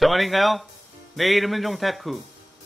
제 말인가요? 내 이름은 종타쿠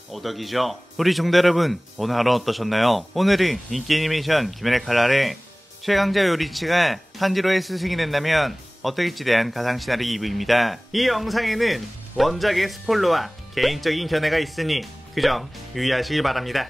오덕이죠 우리 종대 여러분 오늘 하루 어떠셨나요? 오늘은 인기 애니메이션 김연의 칼날의 최강자 요리치가 탄지로의 스승이 된다면 어떻게지 대한 가상 시나리 2부입니다. 이 영상에는 원작의 스폴러와 개인적인 견해가 있으니 그 점 유의하시길 바랍니다.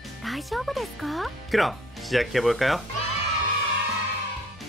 그럼 시작해볼까요?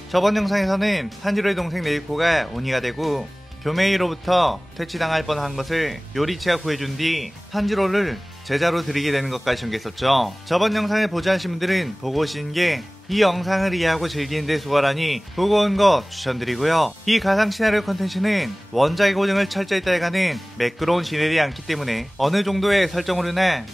저번 영상에서는 탄지로의 동생 네이코가 오니가 되고 교메이로부터 퇴치당할 뻔한 것을 요리치가 구해준 뒤 탄지로를 제자로 드리게 되는 것까지 전개했었죠. 저번 영상을 보지 않으신 분들은 보고 오시는 게 이 영상을 이해하고 즐기는 데 수월하니 보고 온 거 추천드리고요. 이 가상 시나리오 컨텐츠는 원작의 고증을 철저히 따라가는 매끄러운 시네리 않기 때문에 어느 정도의 설정으로나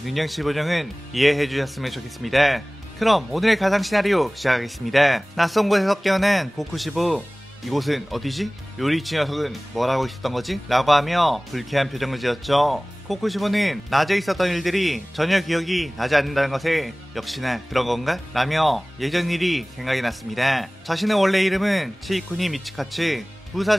능력치 보정은 이해해 주셨으면 좋겠습니다. 그럼 오늘의 가상 시나리오 시작하겠습니다. 낯선 곳에서 깨어난 고쿠시부 이곳은 어디지? 요리치 녀석은 뭘 하고 있었던 거지? 라고 하며 불쾌한 표정을 지었죠. 코쿠시보는 낮에 있었던 일들이 전혀 기억이 나지 않는다는 것에 역시나 그런 건가? 라며 예전 일이 생각이 났습니다. 자신의 원래 이름은 치이쿠니 미치카츠 부사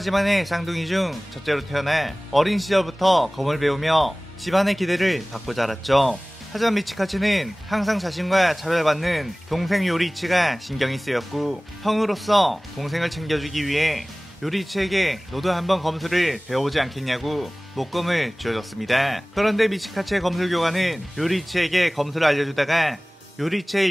집안의 쌍둥이 중 첫째로 태어나 어린 시절부터 검을 배우며 집안의 기대를 받고 자랐죠. 하지만 미치카츠는 항상 자신과 차별받는 동생 요리치가 신경이 쓰였고 형으로서 동생을 챙겨주기 위해 요리치에게 너도 한번 검술을 배워보지 않겠냐고 목검을 쥐어줬습니다. 그런데 미치카츠의 검술 교관은 요리치에게 검술을 알려주다가 요리치의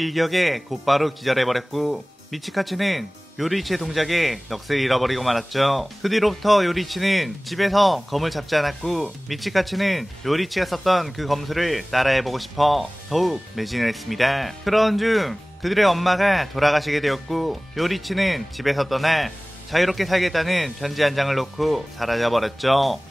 일격에 곧바로 기절해버렸고 미치카츠는 요리치의 동작에 넋을 잃어버리고 말았죠. 그 뒤로부터 요리치는 집에서 검을 잡지 않았고 미치카츠는 요리치가 썼던 그 검술을 따라해보고 싶어 더욱 매진을 했습니다. 그런 중 그들의 엄마가 돌아가시게 되었고 요리치는 집에서 떠나 자유롭게 살겠다는 편지 한 장을 놓고 사라져버렸죠.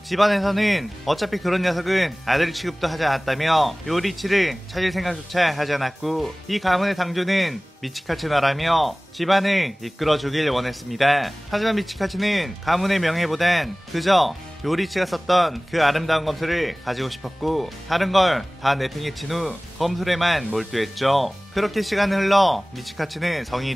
집안에서는 어차피 그런 녀석은 아들 취급도 하지 않았다며 요리치를 찾을 생각조차 하지 않았고 이 가문의 당조는 미치카츠나라며 집안을 이끌어주길 원했습니다. 하지만 미치카츠는 가문의 명예보단 그저 요리치가 썼던 그 아름다운 검술을 가지고 싶었고 다른 걸 다 내팽개친 후 검술에만 몰두했죠. 그렇게 시간이 흘러 미치카츠는 성인이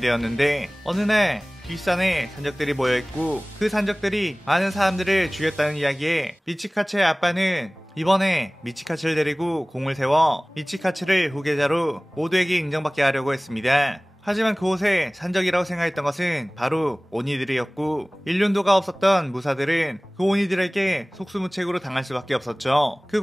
되었는데 어느 날 뒷산에 산적들이 모여있고 그 산적들이 많은 사람들을 죽였다는 이야기에 미치카츠의 아빠는 이번에 미치카츠를 데리고 공을 세워 미치카츠를 후계자로 모두에게 인정받게 하려고 했습니다. 하지만 그곳에 산적이라고 생각했던 것은 바로 오니들이었고 일륜도가 없었던 무사들은 그 오니들에게 속수무책으로 당할 수밖에 없었죠. 그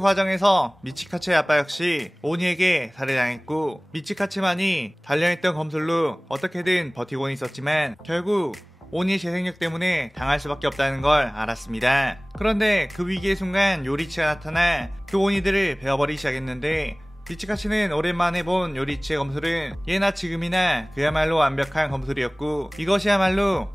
과정에서 미치카츠의 아빠 역시 오니에게 살해당했고 미치카츠만이 단련했던 검술로 어떻게든 버티고는 있었지만 결국 오니의 재생력 때문에 당할 수밖에 없다는 걸 알았습니다. 그런데 그 위기의 순간 요리치가 나타나 그 오니들을 베어버리기 시작했는데 미치카츠는 오랜만에 본 요리치의 검술은 예나 지금이나 그야말로 완벽한 검술이었고 이것이야말로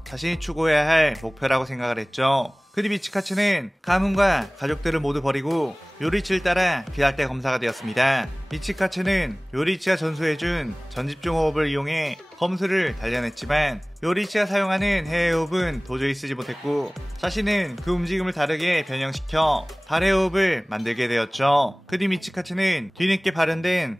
자신이 추구해야 할 목표라고 생각을 했죠. 그뒤 미치카츠는 가문과 가족들을 모두 버리고 요리치를 따라 때 검사가 되었습니다. 미치카츠는 요리치가 전수해준 전집중 호흡을 이용해 검술을 단련했지만 요리치가 사용하는 해의 호흡은 도저히 쓰지 못했고 자신은 그 움직임을 다르게 변형시켜 달의 호흡을 만들게 되었죠. 그뒤 미치카츠는 뒤늦게 발현된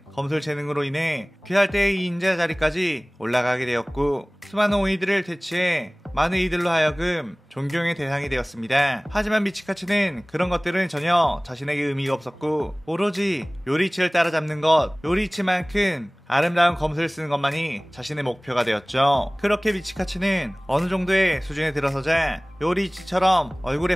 검술 재능으로 인해 귀할 때의 인자 자리까지 올라가게 되었고 수많은 오이들을 퇴치해 많은 이들로 하여금 존경의 대상이 되었습니다. 하지만 미치카츠는 그런 것들은 전혀 자신에게 의미가 없었고 오로지 요리치를 따라잡는 것, 요리치만큼 아름다운 검술을 쓰는 것만이 자신의 목표가 되었죠. 그렇게 미치카츠는 어느 정도의 수준에 들어서자 요리치처럼 얼굴에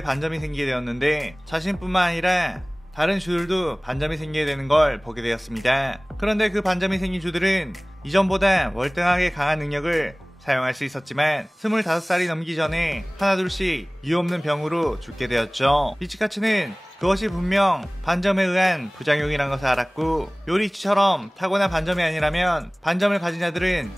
반점이 생기게 되었는데 자신뿐만 아니라 다른 주들도 반점이 생기게 되는 걸 보게 되었습니다. 그런데 그 반점이 생긴 주들은 이전보다 월등하게 강한 능력을 사용할 수 있었지만 25살이 넘기 전에 하나둘씩 이유 없는 병으로 죽게 되었죠. 미치카츠는 그것이 분명 반점에 의한 부작용이란 것을 알았고 요리치처럼 타고난 반점이 아니라면 반점을 가진 자들은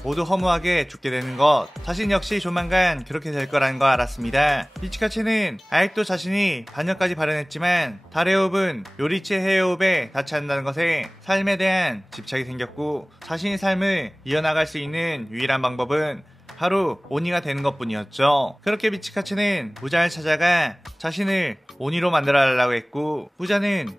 모두 허무하게 죽게 되는 것 자신 역시 조만간 그렇게 될 거라는 걸 알았습니다. 미치카츠는 아직도 자신이 반점까지 발현했지만 달의 호흡은 요리치의 해호흡에 닿지 않는다는 것에 삶에 대한 집착이 생겼고 자신의 삶을 이어나갈 수 있는 유일한 방법은 바로 오니가 되는 것 뿐이었죠. 그렇게 미치카츠는 부자를 찾아가 자신을 오니로 만들어 달라고 했고 부자는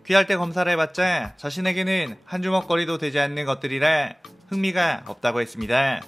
귀할 때 검사를 해봤자 자신에게는 한 주먹거리도 되지 않는 것들이라 흥미가 없다고 했습니다.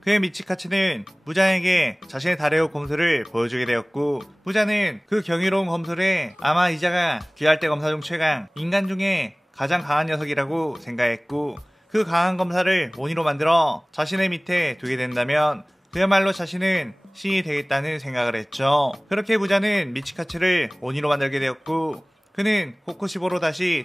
그의 미치카츠는 무장에게 자신의 다레오 검술을 보여주게 되었고 무자는 그 경이로운 검술에 아마 이자가 귀할 때 검사 중 최강 인간 중에 가장 강한 녀석이라고 생각했고 그 강한 검사를 오니로 만들어 자신의 밑에 두게 된다면 그야말로 자신은 신이 되겠다는 생각을 했죠. 그렇게 부자는 미치카츠를 오니로 만들게 되었고 그는 코쿠시보로 다시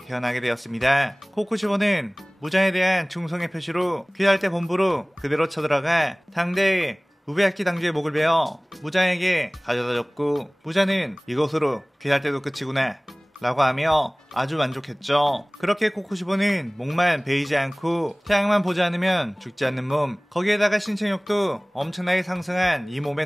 태어나게 되었습니다. 코쿠시보는 무장에 대한 충성의 표시로 귀할 때 본부로 그대로 쳐들어가 당대의 우베야키 당주의 목을 베어 무장에게 가져다 줬고 무자는 이것으로 귀할 때도 끝이구나 라고 하며 아주 만족했죠. 그렇게 코코시보는 목만 베이지 않고 태양만 보지 않으면 죽지 않는 몸 거기에다가 신체력도 엄청나게 상승한 이 몸의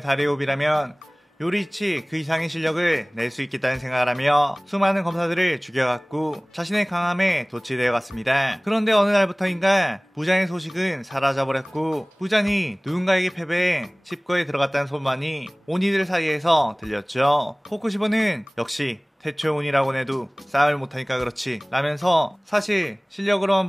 다리옵이라면 요리치 그 이상의 실력을 낼 수 있겠다는 생각을 하며 수많은 검사들을 죽여갔고 자신의 강함에 도취되어 갔습니다. 그런데 어느 날부터인가 부장의 소식은 사라져버렸고 부장이 누군가에게 패배해 칩거에 들어갔다는 소문이 온이들 사이에서 들렸죠. 코쿠시보는 역시 태초온이라고 해도 싸움을 못하니까 그렇지 라면서 사실 실력으로만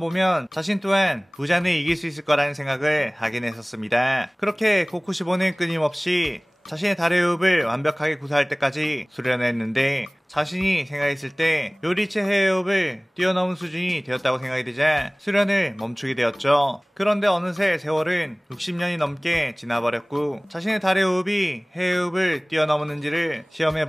보면 자신 또한 부자는 이길 수 있을 거라는 생각을 하긴 했었습니다. 그렇게 코쿠시보는 끊임없이 자신의 달의 호흡을 완벽하게 구사할 때까지 수련했는데 자신이 생각했을 때 요리체 해외호흡을 뛰어넘은 수준이 되었다고 생각이 되자 수련을 멈추게 되었죠. 그런데 어느새 세월은 60년이 넘게 지나버렸고 자신의 달의 호흡이 해외호흡을 뛰어넘었는지를 시험해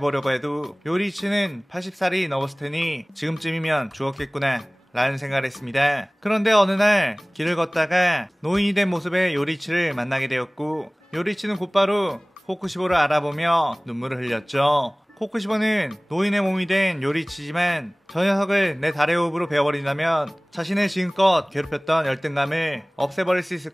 보려고 해도 요리치는 80살이 넘었을 테니 지금쯤이면 죽었겠구나 라는 생각을 했습니다. 그런데 어느 날 길을 걷다가 노인이 된 모습의 요리치를 만나게 되었고 요리치는 곧바로 코쿠시보를 알아보며 눈물을 흘렸죠. 코쿠시보는 노인의 몸이 된 요리치지만 저 녀석을 내 달의 호흡으로 베어버린다면 자신을 지금껏 괴롭혔던 열등감을 없애버릴 수 있을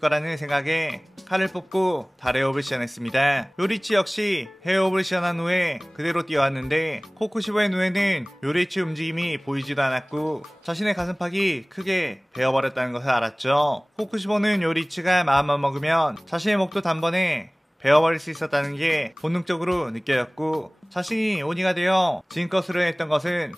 거라는 생각에 칼을 뽑고 달의 호흡을 시연했습니다. 요리치 역시 해호흡을 시연한 후에 그대로 뛰어왔는데 코쿠시보의 눈에는 요리치 움직임이 보이지도 않았고 자신의 가슴팍이 크게 베어버렸다는 것을 알았죠. 코쿠시보는 요리치가 마음만 먹으면 자신의 목도 단번에 베어버릴 수 있었다는 게 본능적으로 느껴졌고 자신이 오니가 되어 지금껏 수련했던 것은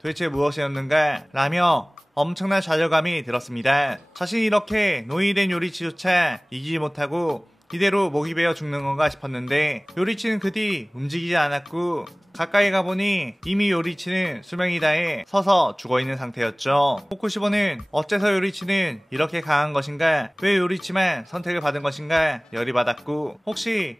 도대체 무엇이었는가 라며 엄청난 좌절감이 들었습니다. 자신이 이렇게 노이된 요리치조차 이기지 못하고 이대로 목이 베어 죽는 건가 싶었는데 요리치는 그 뒤 움직이지 않았고 가까이 가보니 이미 요리치는 수명이 다해 서서 죽어있는 상태였죠. 포쿠시보는 어째서 요리치는 이렇게 강한 것인가 왜 요리치만 선택을 받은 것인가 열이 받았고 혹시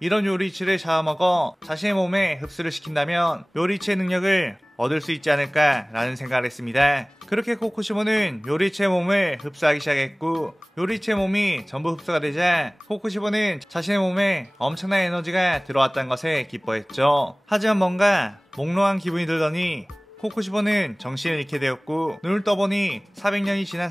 이런 요리치를 잡아먹어 자신의 몸에 흡수를 시킨다면 요리치의 능력을 얻을 수 있지 않을까라는 생각을 했습니다. 그렇게 코쿠시보는 요리체 몸을 흡수하기 시작했고 요리체 몸이 전부 흡수가 되자 코쿠시보는 자신의 몸에 엄청난 에너지가 들어왔다는 것에 기뻐했죠. 하지만 뭔가 몽롱한 기분이 들더니 코쿠시보는 정신을 잃게 되었고 눈을 떠보니 400년이 지난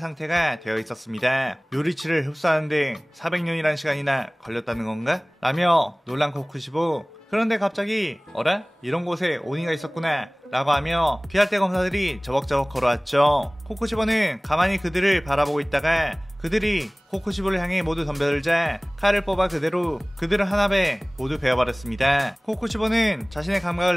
상태가 되어 있었습니다. 요리치를 흡수하는데 400년이라는 시간이나 걸렸다는 건가? 라며 놀란 코쿠시보 그런데 갑자기 어라? 이런 곳에 오니가 있었구나 라고 하며 피할때 검사들이 저벅저벅 걸어왔죠. 코코시버는 가만히 그들을 바라보고 있다가 그들이 코코시보를 향해 모두 덤벼들자 칼을 뽑아 그대로 그들을 하나배 모두 베어버렸습니다. 코코시보는 자신의 감각을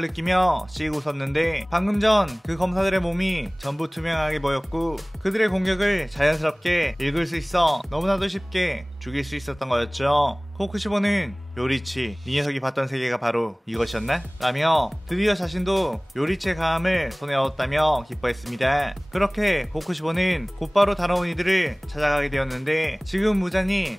느끼며 씩 웃었는데 방금 전 그 검사들의 몸이 전부 투명하게 보였고 그들의 공격을 자연스럽게 읽을 수 있어 너무나도 쉽게 죽일 수 있었던 거였죠. 코쿠시보는 요리치, 이 녀석이 봤던 세계가 바로 이것이었나? 라며 드디어 자신도 요리치의 강함을 손에 얻었다며 기뻐했습니다. 그렇게 코쿠시보는 곧바로 다뤄온 이들을 찾아가게 되었 는데 지금 무장이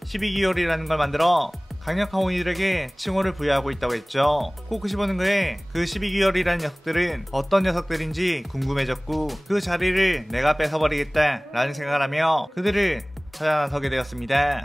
12개월이라는 걸 만들어 강력한 오이들에게 칭호를 부여하고 있다고 했죠. 코쿠시보는 그의 그 12개월이라는 녀석들은 어떤 녀석들인지 궁금해졌고 그 자리를 내가 뺏어버리겠다 라는 생각을 하며 그들을 찾아 나서게 되었습니다.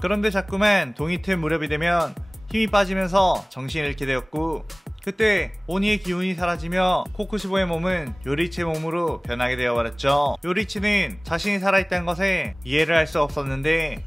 그런데 자꾸만 동이 틀 무렵이 되면 힘이 빠지면서 정신을 잃게 되었고 그때 오니의 기운이 사라지며 코쿠시보의 몸은 요리치의 몸으로 변하게 되어버렸죠. 요리치는 자신이 살아있다는 것에 이해를 할 수 없었는데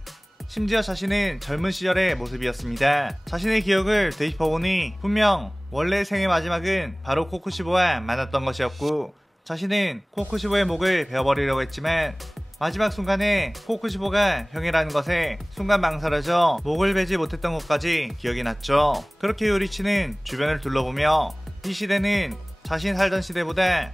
심지어 자신은 젊은 시절의 모습이었습니다. 자신의 기억을 되짚어보니 분명 원래 생의 마지막은 바로 코쿠시보와 만났던 것이었고 자신은 코쿠시보의 목을 베어버리려고 했지만 마지막 순간에 코쿠시보가 형이라는 것에 순간 망설여져 목을 베지 못했던 것까지 기억이 났죠. 그렇게 요리치는 주변을 둘러보며 이 시대는 자신 살던 시대보다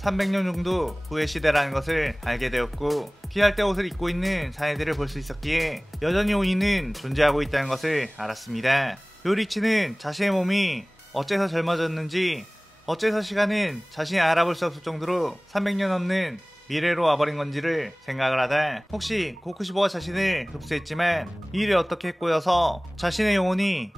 300년 정도 후의 시대라는 것을 알게 되었고 피할 때 옷을 입고 있는 사내들을 볼 수 있었기에 여전히 오니는 존재하고 있다는 것을 알았습니다. 요리치는 자신의 몸이 어째서 젊어졌는지 어째서 시간은 자신이 알아볼 수 없을 정도로 300년 넘는 미래로 와버린 건지를 생각을 하다 혹시 코쿠시보가 자신을 흡수했지만 이 일이 어떻게 꼬여서 자신의 영혼이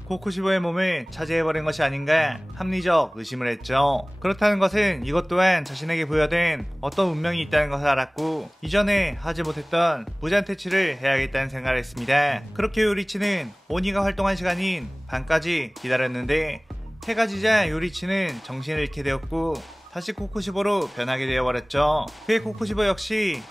코쿠시보의 몸을 차지해버린 것이 아닌가 합리적 의심을 했죠. 그렇다는 것은 이것 또한 자신에게 부여된 어떤 운명이 있다는 것을 알았고 이전에 하지 못했던 무잔퇴치를 해야겠다는 생각을 했습니다. 그렇게 요리치는 오니가 활동한 시간인 반까지 기다렸는데 해가 지자 요리치는 정신을 잃게 되었고 다시 코코시보로 변하게 되어버렸죠. 그의 코코시보 역시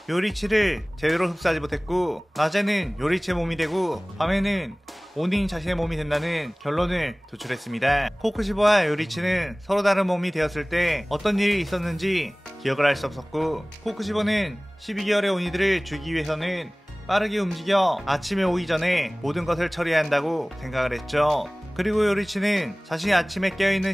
요리치를 제대로 흡수하지 못했고 낮에는 요리치의 몸이 되고 밤에는 오닌 자신의 몸이 된다는 결론을 도출했습니다. 코코시보와 요리치는 서로 다른 몸이 되었을 때 어떤 일이 있었는지 기억을 할 수 없었고 코코시보는 12개월의 오니들을 주기 위해서는 빠르게 움직여 아침에 오기 전에 모든 것을 처리해야 한다고 생각을 했죠. 그리고 요리치는 자신이 아침에 깨어있는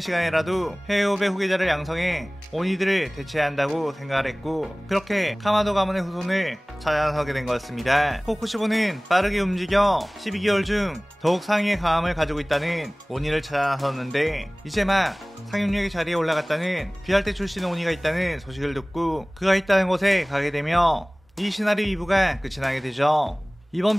시간이라도 해외호배 후계자를 양성해 오니들을 대체해야 한다고 생각을 했고 그렇게 카마도 가문의 후손을 찾아 나서게 된 거였습니다. 코쿠시보는 빠르게 움직여 12개월 중 더욱 상위의 강함을 가지고 있다는 오니를 찾아 나섰는데 이제 막 상륙력의 자리에 올라갔다는 비할대 출신 오니가 있다는 소식을 듣고 그가 있다는 곳에 가게 되며 이 시나리오 2부가 끝이 나게 되죠. 이번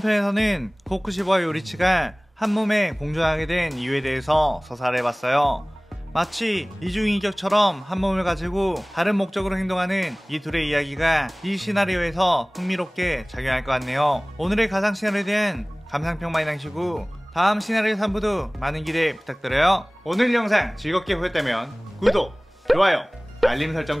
편에서는 코쿠시보와 요리치가 한 몸에 공존하게 된 이유에 대해서 서사를 해봤어요. 마치 이중인격처럼 한 몸을 가지고 다른 목적으로 행동하는 이 둘의 이야기가 이 시나리오에서 흥미롭게 작용할 것 같네요. 오늘의 가상 시나리오에 대한 감상평 많이 남기시고 다음 시나리오 3부도 많은 기대 부탁드려요. 오늘 영상 즐겁게 보셨다면 구독, 좋아요, 알림 설정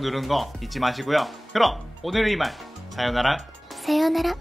누른 거 잊지 마시고요. 그럼 오늘 이만 사연나라. 사연나라.